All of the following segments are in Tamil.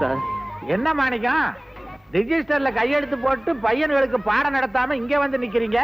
சார் என்ன மாணிக்கம் ரிஜிஸ்டர்ல கையெழுத்து போட்டு பையன்களுக்கு பாடம் நடத்தாம இங்க வந்து நிக்கிறீங்க?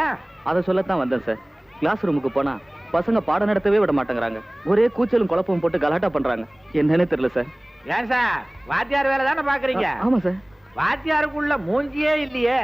அதை சொல்லத்தான் வந்தேன் சார். கிளாஸ் ரூமுக்கு போனா பசங்க பாடம் நடத்தவே விட மாட்டேங்கிறாங்க. ஒரே கூச்சலும் குழப்பமும் போட்டு கலாட்டா பண்றாங்க. என்னன்னே தெரியல சார். ஏன் சார்? வாத்தியார் வேலை தானே பாக்குறீங்க ஆமா சார். வாத்தியாருக்குள்ள மூஞ்சியே இல்லையே.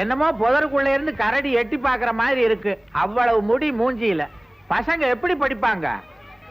என்னமோ புதருக்குள்ள இருந்து கரடி எட்டி பாக்குற மாதிரி இருக்கு. அவ்வளவு முடி மூஞ்சியில. பசங்க எப்படி படிப்பாங்க?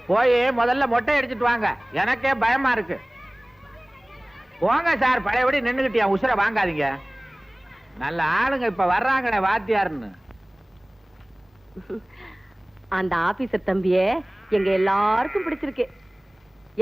போய் முதல்ல மொட்டை அடிச்சிட்டு வாங்க. எனக்கே பயமா இருக்கு. போங்க சார் பழையபடி நின்னுகிட்டு உசுர வாங்காதீங்க. நல்ல ஆளுங்க இப்ப வர்றாங்கடே வாத்தியாருன்னு அந்த ஆபீசர் தம்பியே எங்க எல்லாருக்கும் பிடிச்சிருக்கு.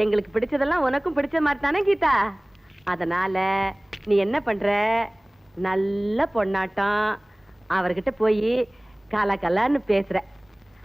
எங்களுக்கு பிடிச்சதெல்லாம் உனக்கும் பிடிச்ச மாதிரி தானே கீதா? அதனால நீ என்ன பண்ற? நல்ல பொண்ணாட்டம். அவர்கிட்ட போய் கலகலன்னு பேசுற.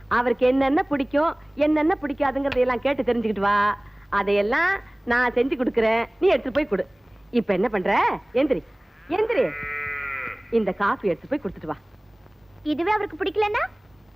அவருக்கு என்னென்ன பிடிக்கும் என்னென்ன பிடிக்காதுங்கிறதையெல்லாம் கேட்டு தெரிஞ்சுக்கிட்டு வா. அதையெல்லாம் நான் செஞ்சு கொடுக்குறேன். நீ எடுத்துட்டு போய் கொடு. இப்ப என்ன பண்ற? எந்திரி. எந்திரி. இந்த காஃபி எடுத்து போய் கொடுத்துட்டு வா. இதுவே அவருக்கு பிடிக்கலன்னா?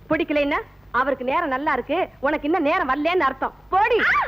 பிடிக்கலைன்னா அவருக்கு நேரம் நல்லா இருக்கு. உனக்கு இன்னும் நேரம் வரலன்னு அர்த்தம். போடா.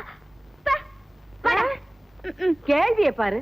கேள்வியை பாரு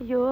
ஐயோ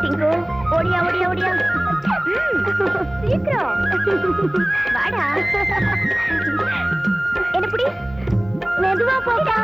டிங்கு ஓடியா ஓடியா ஓடியா சீக்கிரம் வாடா என்ன புடி மெதுவா போடா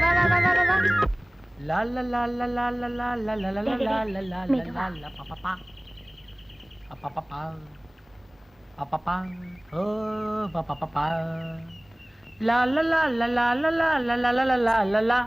வா வா வா வா வா, லா லா லா லா லா லா லா லா லா லா லா லா லா லா மெதுவா. லா பா பா பா. பா பா பா பா. பா பா பா. ஓ, பா பா பா பா. லா லா லா லா லா லா லா லா லா லா லா லா லா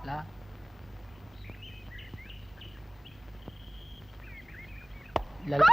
லா. லா லா.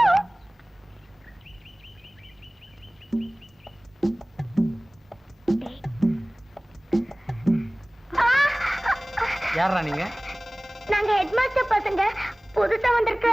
யாரா நீங்க நாங்க ஹெட்மாஸ்டர் பசங்க புதுசா வந்திருக்க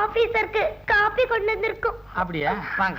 ஆபீசருக்கு காபி கொண்டு வந்திருக்கோம். அப்படியா? வாங்க.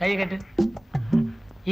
கை கட்டு.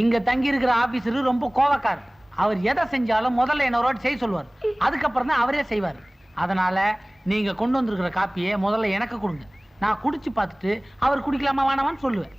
இங்க தங்கி இருக்கிற ஆபீசர் ரொம்ப கோவக்கார் அவர் எதை செஞ்சாலும் முதல்ல என்ன செய்ய சொல்லுவார். அதுக்கப்புறம் தான் அவரே செய்வார். அதனால நீங்க கொண்டு வந்திருக்கிற காப்பியை முதல்ல எனக்கு கொடுங்க. நான் குடிச்சு பார்த்துட்டு அவர் குடிக்கலாமா வேணாமான்னு சொல்லுவேன்.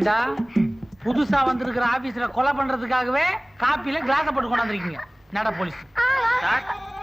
ஏண்டா? புதுசா வந்திருக்கிற ஆபீஸ்ல கொலை பண்றதுக்காகவே காப்பில கிளாஸ போட்டு கொண்டாந்துருக்கீங்க. நட போலீஸ்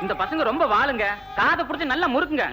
இந்த பசங்க ரொம்ப வாளுங்க. காதை புடிச்சு நல்லா முறுக்குங்க.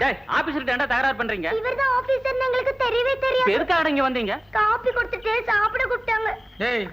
டேய் ஆபீசர்கிட்ட ஏன்டா தகராறு பண்றீங்க? இவர்தான் ஆபீசர்னு எங்களுக்கு தெரியவே தெரியாது. எதுக்காக இங்க வந்தீங்க? காபி கொடுத்துட்டு சாப்பிட கூப்பிட்டாங்க. டேய்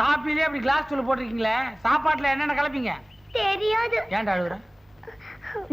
காப்பிலே அப்படி கிளாஸ் தூள் போட்டிருக்கீங்களே? சாப்பாட்டுல என்னென்ன கலப்பீங்க? தெரியாது. ஏன்டா அழுகுற?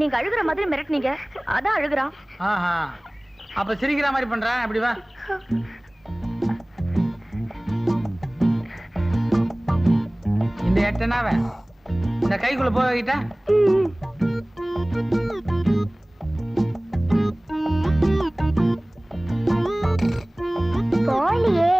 நீங்க அழுகுற மாதிரி மிரட்டுனீங்க. அதான் அழுகுறான். ஆஹா. அப்ப சிரிக்கிற மாதிரி பண்றேன். அப்படி வா. இந்த எட்டனாவ? இந்த கைக்குள்ள போகிட்ட போலியே.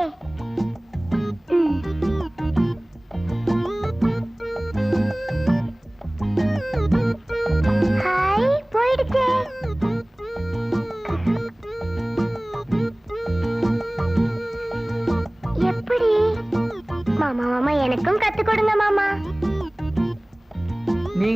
ஹாய் போயிடுச்சே.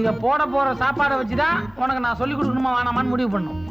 நீங்க போட போற சாப்பாடை வச்சுதான் உனக்கு நான் சொல்லி கொடுக்கணுமா வேணாமான்னு முடிவு பண்ணும்.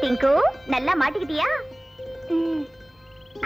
டிங்கு நல்லா மாட்டிக்கிட்டியா?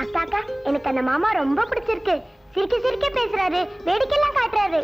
அக்கா அக்கா எனக்கு அந்த மாமா ரொம்ப பிடிச்சிருக்கு. சிரிக்க சிரிக்க பேசுறாரு. வேடிக்கையெல்லாம் காட்டுறாரு.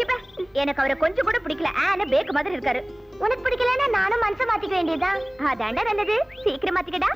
எனக்கு அவரை கொஞ்சம் கூட பிடிக்கல. ஆனா பேக்கு மாதிரி இருக்காரு. உனக்கு பிடிக்கலன்னா நானும் மனசை மாத்திக்க வேண்டியதா அதாண்டா நல்லது. சீக்கிரம் மாத்திக்கடா.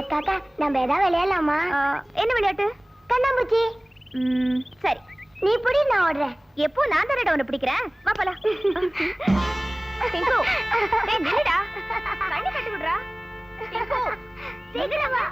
அக்கா அக்கா நம்ம ஏதாவது விளையாடலாமா? என்ன விளையாட்டு? கண்ணாமூச்சி சரி. நீ புடி நான் ஓடுறேன். எப்போ நான் தானடா உன்னை பிடிக்கிறேன்? வா போலாம். டிங்கு, டேய், நில்லுடா. கண்ணு கட்டி விடுறா. டிங்கு சீக்கிரம் வா.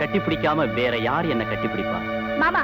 கட்டி பிடிக்காம வேற யார் என்ன கட்டி பிடிப்பா மாமா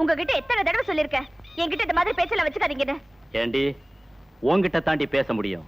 உங்ககிட்ட எத்தனை தடவை சொல்லிருக்கேன் என்கிட்ட இந்த மாதிரி பேச்சல வச்சுக்காதீங்கன்னு. ஏண்டி உன்கிட்ட தாண்டி பேச முடியும்.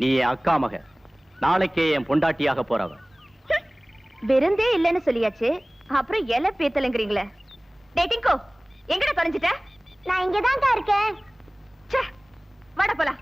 நீ என் அக்கா மக. நாளைக்கே என் பொண்டாட்டியாக போறவ. விருந்தே இல்லைன்னு சொல்லியாச்சு. அப்புறம் எலை பேத்தலைங்கிறீங்களே. டேய் டிங்கோ எங்கடா தொலைஞ்சிட்ட? நான் இங்க தான் இருக்கேன். ச்சே வாடா போலாம்.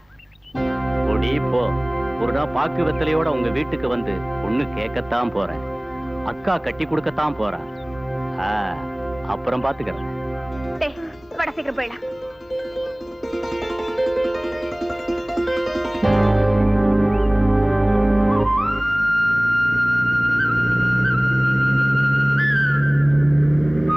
ஒடி போ. ஒரு நாள் பாக்கு வெத்தலையோட உங்க வீட்டுக்கு வந்து பொண்ணு கேட்கத்தான் போறேன். அக்கா கட்டி கொடுக்கத்தான் போறேன். ஆ, அப்புறம் பாத்துக்கிறேன். சீக்கிரம் போயிடலாம்.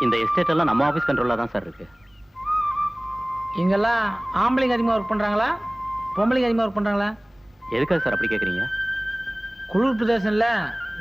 இந்த எஸ்டேட் எல்லாம் நம்ம ஆபீஸ் கண்ட்ரோல்ல தான் சார் இருக்கு. இங்கெல்லாம் ஆம்பளைங்க அதிகமாக ஒர்க் பண்ணுறாங்களா பொம்பளைங்க அதிகமாக ஒர்க் பண்ணுறாங்களா எதுக்காக சார் அப்படி கேக்குறீங்க? குளிர் பிரதேசம்ல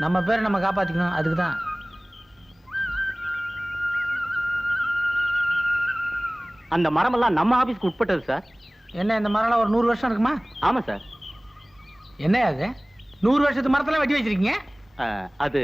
நம்ம பேரை நம்ம காப்பாற்றிக்கணும் அதுக்கு தான் அந்த மரமெல்லாம் நம்ம ஆபீஸ்க்கு உட்பட்டது சார். என்ன இந்த மரம்லாம் ஒரு நூறு வருஷம் இருக்குமா? ஆமா சார். என்ன அது? நூறு வருஷத்து மரத்தெல்லாம் வெட்டி வச்சிருக்கீங்க? அது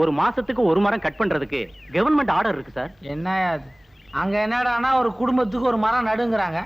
ஒரு மாசத்துக்கு ஒரு மரம் கட் பண்றதுக்கு கவர்மெண்ட் ஆர்டர் இருக்கு சார். என்ன அது? அங்க என்னடான்னா ஒரு குடும்பத்துக்கு ஒரு மரம் நடுங்கிறாங்க.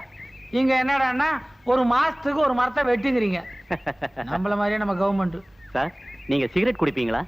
இங்க என்னடான்னா ஒரு மாசத்துக்கு ஒரு மரத்தை வெட்டுங்கிறீங்க. நம்மள மாதிரியே நம்ம கவர்மெண்ட் சார் நீங்க சிகரெட் குடிப்பீங்களா?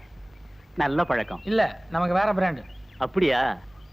நல்ல பழக்கம். இல்ல நமக்கு வேற பிராண்டு அப்படியா?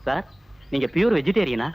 சார் நீங்க பியூர் வெஜிடேரியனா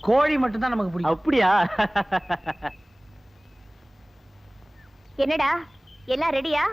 கோழி மட்டும் தான் நமக்கு பிடிக்கும். அப்படியா? என்னடா எல்லாம் ரெடியா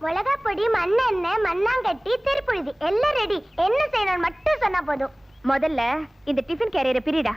மிளகாப்பொடி மண்ணெண்ணெய் மண்ணாங்கட்டி திருப்புழுதி எல்லாம் ரெடி என்ன செய்யணும் மட்டும் சொன்னா போதும். முதல்ல இந்த டிஃபன் கேரியரை பிரிடா.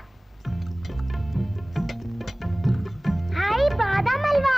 ஹாய் பாதாம் அல்வா.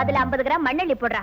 அதுல 50 கிராம் மண்ணெண்ணெய் போடுறா.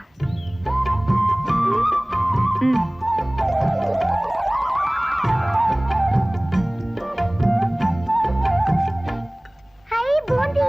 ஹாய் பூந்தி.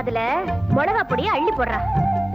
அதுல மிளகா பொடியை அள்ளி போடுறா.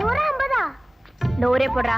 நூறு ஐம்பதா? நூறே போடுறா.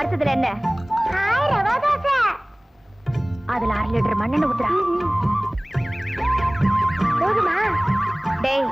அடுத்ததுல என்ன? அதுல அரை லிட்டர் மண்ணெண்ணெய் ஊத்துறா போதுமா? டேய்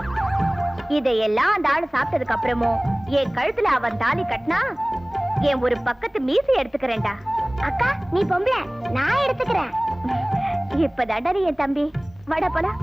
இதையெல்லாம் அந்த ஆளு சாப்பிட்டதுக்கு அப்புறமும் என் கழுத்துல அவன் தாலி கட்டினா என் ஒரு பக்கத்து மீசை எடுத்துக்கிறேன்டா. அக்கா நீ பொம்பளை. நான் எடுத்துக்கிறேன். இப்பதாண்டா நீ என் தம்பி. வாடா போலாம்.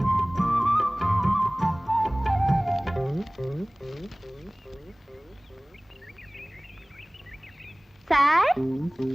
Sir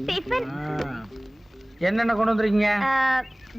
tiffin. என்னென்ன கொண்டு வந்திருக்கீங்க?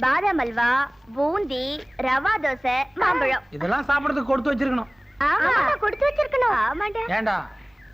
பாதாம் அல்வா பூந்தி ரவா தோசை மாம்பழம். இதெல்லாம் சாப்பிடறதுக்கு கொடுத்து வச்சிருக்கணும். ஆமா. கொடுத்து வச்சிருக்கணும். ஆமாண்டா. ஏண்டா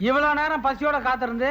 இவ்வளவு நேரம் பசியோட காத்திருந்து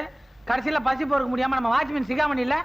கடைசியில பசி பொறுக்க முடியாம நம்ம வாட்ச்மேன் சிகாமணி இல்ல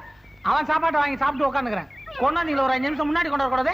அவன் சாப்பாட்டை வாங்கி சாப்பிட்டு உட்காந்துக்கிறேன் கொண்டாந்தீங்களா ஒரு அஞ்சு நிமிஷம் முன்னாடி கொண்டு வரக்கூடாது.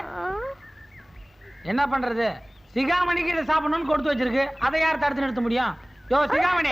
என்ன பண்றது? சிகாமணிக்கு இதை சாப்பிடணும்னு கொடுத்து வச்சிருக்கு. அதை யார் தடுத்து நிறுத்த முடியும்? யோ சிகாமணி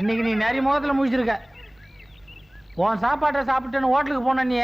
இன்னைக்கு நீ நிறைய முகத்துல முடிச்சிருக்க உன் சாப்பாட்டை சாப்பிட்டுன்னு ஹோட்டலுக்கு போன நீ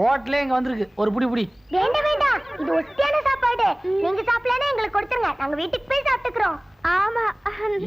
ஹோட்டலே இங்க வந்திருக்கு. ஒரு புடி புடி. வேண்டாம் வேண்டாம் இது ஒஸ்டியான சாப்பாடு. நீங்க சாப்பிடலன்னா எங்களுக்கு கொடுத்துருங்க. நாங்க வீட்டுக்கு போய் சாப்பிட்டுக்கிறோம். ஆமா.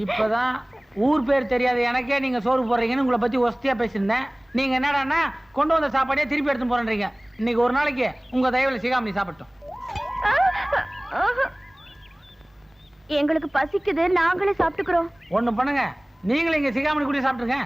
இப்பதான் ஊர் பேர் தெரியாத. எனக்கே நீங்க சோறு போடுறீங்கன்னு உங்களை பத்தி ஒஸ்தியா பேசியிருந்தேன். நீங்க என்னடான்னா கொண்டு வந்த சாப்பாடே திருப்பி எடுத்து போறேன்றீங்க. இன்னைக்கு ஒரு நாளைக்கு உங்க தயவுல சிகாமணி சாப்பிட்டோம் எங்களுக்கு பசிக்குது. நாங்களே சாப்பிட்டுக்கிறோம். ஒண்ணு பண்ணுங்க. நீங்களும் இங்க சிகாமணி கூட சாப்பிட்டுருங்க.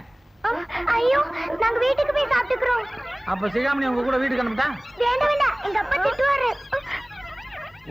ஐயோ நாங்க வீட்டுக்கு போய் சாப்பிட்டுக்கிறோம். அப்ப சிகாமணி உங்க கூட வீட்டுக்கு அனுப்பிட்டா? வேண்டாம் வேண்டாம். எங்க அப்பா திட்டுவாரு.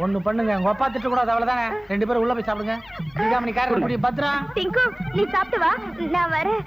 ஒண்ணு பண்ணுங்க. உங்க அப்பா திட்ட கூடாது அவ்வளவுதானே? ரெண்டு பேரும் உள்ள போய் சாப்பிடுங்க. சிகாமணி காரணம் முடி பத்திரா டிங்கு நீ சாப்பிட்டு வா. நான் வரேன்.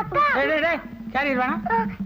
அக்கா. டேய் டேய் டேய். கேரியர் வேணாம்.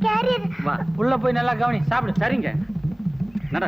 கேரியர் வா. உள்ள போய் நல்லா கவனி. சாப்பிடு. சரிங்க. நட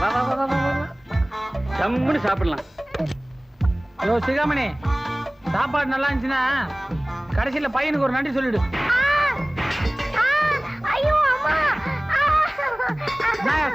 வா வா வா வா. ஜம்முன்னு சாப்பிடலாம். யோ சிகாமணி. சாப்பாடு நல்லா இருந்துச்சுன்னா கடைசியில பையனுக்கு ஒரு நன்றி சொல்லிடு.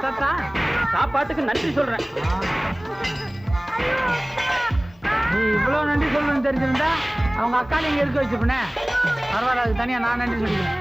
சத்தா சாப்பாட்டுக்கு நன்றி சொல்றேன். நீ இவ்வளவு நன்றி சொல்லணும்னு தெரிஞ்சிருந்தா அவங்க அக்கா நீங்க இருக்க வச்சுப்பனே. பரவாயில்ல அது தனியா நான் நன்றி சொல்லிக்கிறேன்.